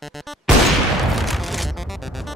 Thank you.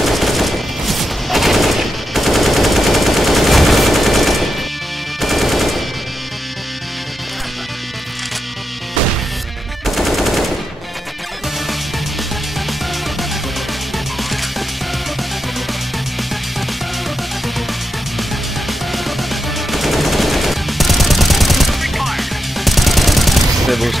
Det boost.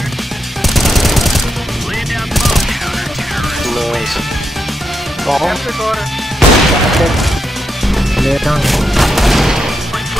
Nice.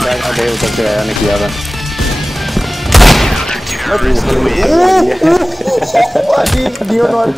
Jag hade utan till jag nickar jäveln. Dio, Dio,